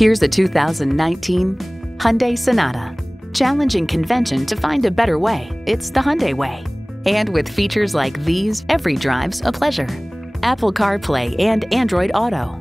Here's a 2019 Hyundai Sonata. Challenging convention to find a better way, it's the Hyundai way. And with features like these, every drive's a pleasure. Apple CarPlay and Android Auto,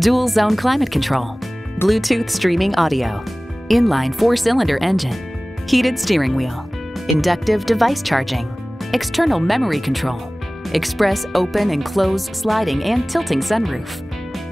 dual zone climate control, Bluetooth streaming audio, inline four cylinder engine, heated steering wheel, inductive device charging, external memory control, express open and close sliding and tilting sunroof,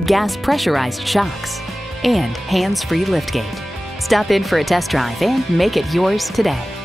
gas pressurized shocks, and hands free liftgate. Stop in for a test drive and make it yours today.